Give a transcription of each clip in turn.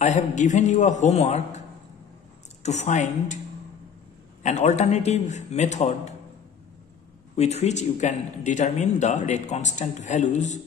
I have given you a homework to find an alternative method with which you can determine the rate constant values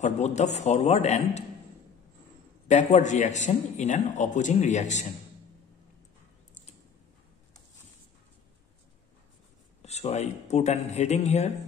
for both the forward and backward reaction in an opposing reaction. So I put an heading here.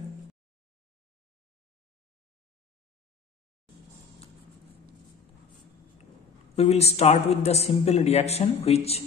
We will start with the simple reaction which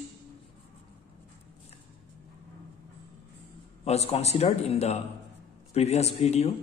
was considered in the previous video.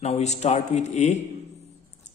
Now we start with A.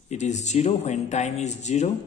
It is 0 when time is 0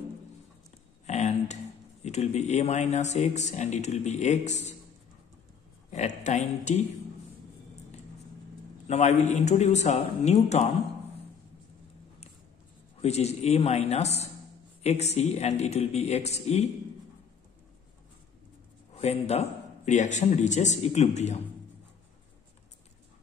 and it will be A minus X and it will be X at time t. Now I will introduce a new term which is A minus Xe and it will be Xe when the reaction reaches equilibrium.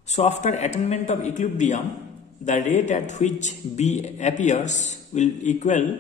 So after attainment of equilibrium, the rate at which B appears will equal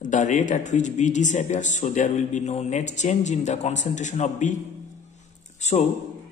the rate at which B disappears. So there will be no net change in the concentration of B. So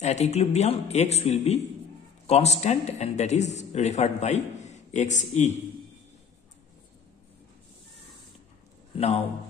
at equilibrium, X will be constant and that is referred by Xe. Now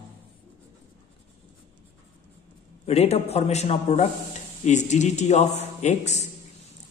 rate of formation of product is ddt of x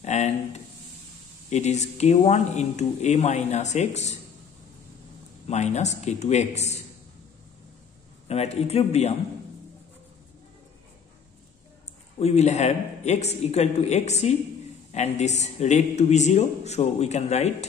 and it is k1 into a minus x minus k2x. Now at equilibrium we will have x equal to xc and this rate to be 0 so we can write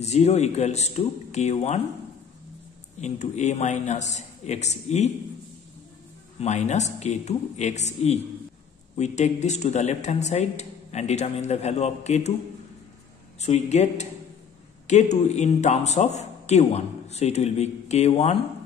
0 equals to k1 into a minus xe minus k2xe. We take this to the left hand side and determine the value of k2. So we get k2 in terms of k1. So it will be k1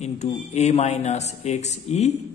into a minus xe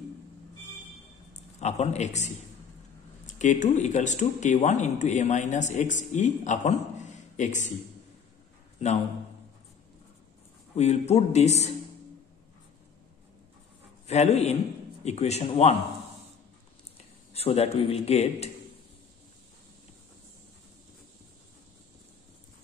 upon xe. K2 equals to k1 into a minus xe upon xe. Now we will put this value in equation 1 so that we will get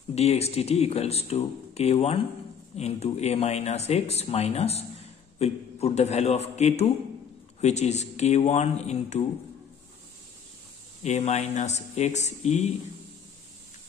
dx dt equals to k1 into a minus x minus we'll put the value of k2 which is k1 into a minus xe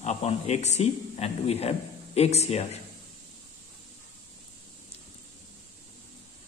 upon xe and we have x here.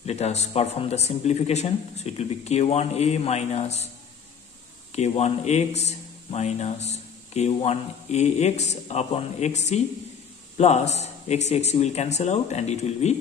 Let us perform the simplification. So it will be k1a minus k1x minus k1ax upon xc plus x x will cancel out and it will be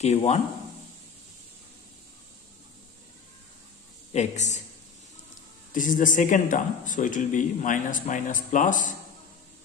k1 x this is the second term so it will be minus minus plus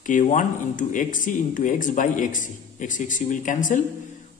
k1 into xc into x by xc x x will cancel.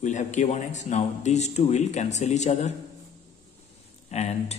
We'll have k1x now these two will cancel each other. And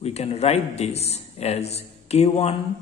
we can write this as k1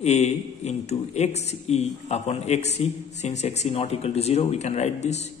a into xe upon xc since xe not equal to 0 we can write this.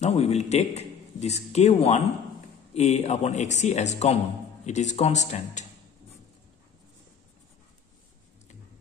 Now we will take this k1 a upon xc as common it is constant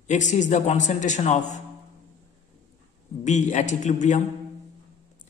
X is the concentration of B at equilibrium.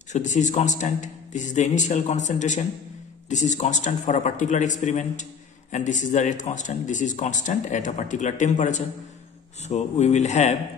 So this is constant. This is the initial concentration. This is constant for a particular experiment and this is the rate constant. This is constant at a particular temperature. So we will have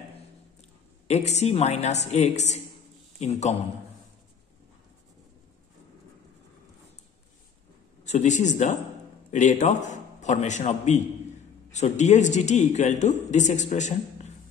Xc minus X in common. So this is the rate of formation of B. So dx dt equal to this expression.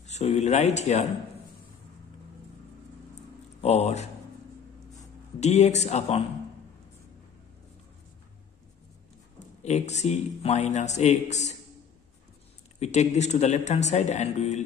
So we will write here or dx upon xc minus x. We take this to the left hand side and we will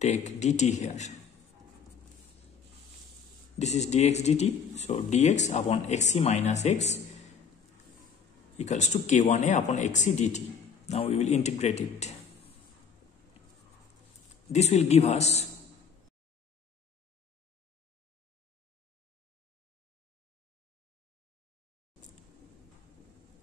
take dt here. This is dx dt. So dx upon xc minus x equals to k1a upon xc dt. Now we will integrate it. This will give us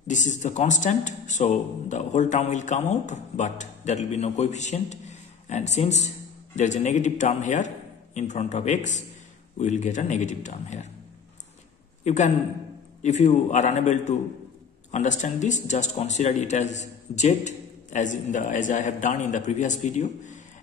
this is the constant so the whole term will come out but there will be no coefficient and since there is a negative term here in front of x we will get a negative term here. You can if you are unable to understand this just consider it as z as in the as i have done in the previous video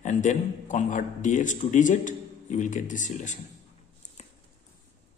and then convert dx to dz you will get this relation.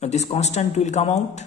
Now this constant will come out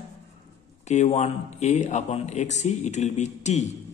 k1a upon xc it will be t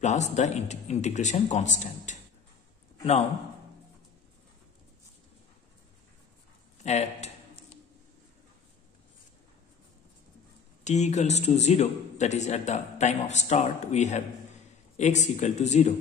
plus the int integration constant. Now at t equals to 0 that is at the time of start we have x equal to 0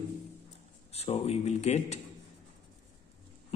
so we will get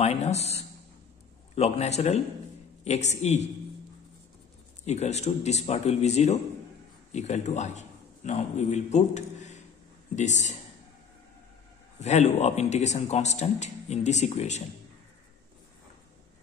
minus log natural xe equals to this part will be 0 equal to i. Now we will put this value of integration constant in this equation.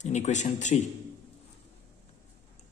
In equation 3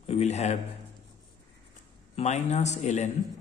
we will have minus ln.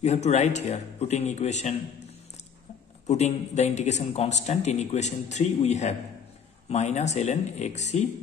You have to write here putting equation putting the integration constant in equation 3 we have. Minus ln xc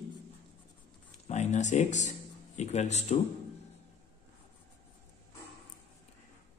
minus x equals to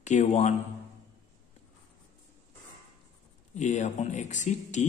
k1 a upon xc t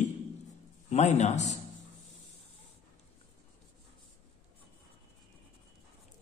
minus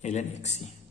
ln xc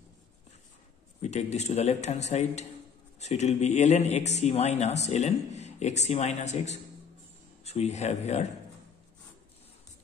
we take this to the left hand side. So it will be ln xc minus ln xc minus x. So we have here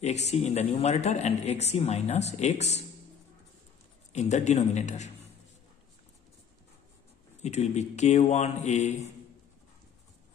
xc in the numerator and xc minus x in the denominator. It will be k1a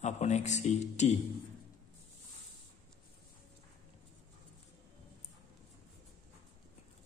upon xc t.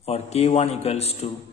Or k1 equals to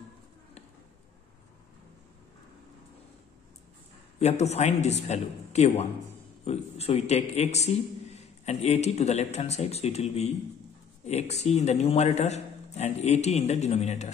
we have to find this value k1 so we take xc and at to the left hand side. So it will be xc in the numerator and at in the denominator.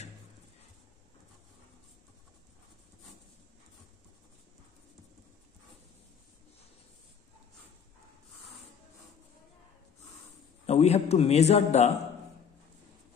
Now we have to measure the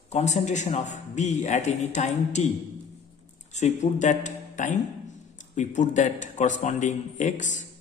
concentration of b at any time t. So we put that time we put that corresponding x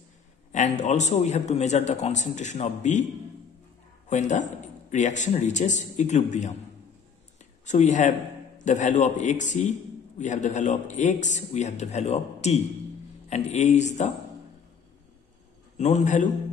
and also we have to measure the concentration of B when the reaction reaches equilibrium. So we have the value of Xe, we have the value of X, we have the value of T and A is the known value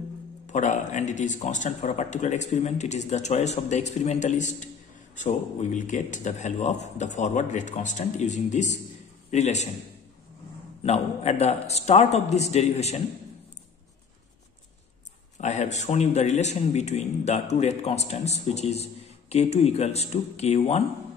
for a and it is constant for a particular experiment. It is the choice of the experimentalist. So we will get the value of the forward rate constant using this relation. Now at the start of this derivation, I have shown you the relation between the two rate constants which is k2 equals to k1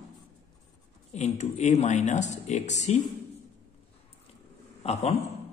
into a minus xc upon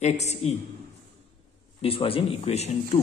xe. This was in equation 2.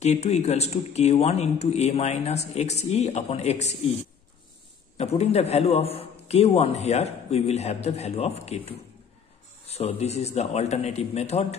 k2 equals to k1 into a minus xe upon xe. Now putting the value of k1 here we will have the value of k2 so this is the alternative method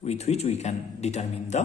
with which we can determine the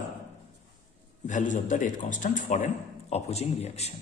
values of the rate constant for an opposing reaction.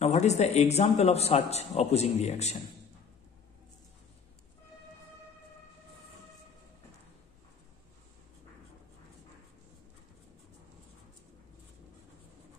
Now what is the example of such opposing reaction?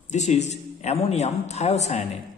This is ammonium thiocyanate.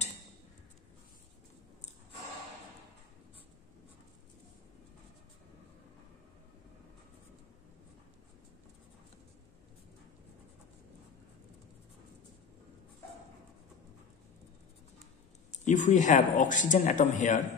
If we have oxygen atom here,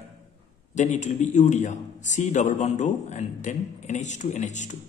then it will be urea, C double bond O and then NH2, NH2.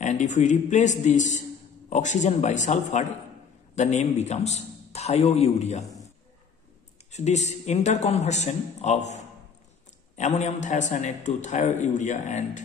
And if we replace this oxygen by sulfur, the name becomes thiourea. So this interconversion of ammonium thiocyanate to thiourea and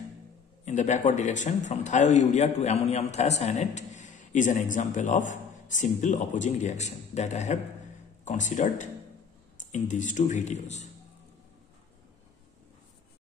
in the backward direction from thiourea to ammonium thiocyanate is an example of simple opposing reaction that I have considered in these two videos.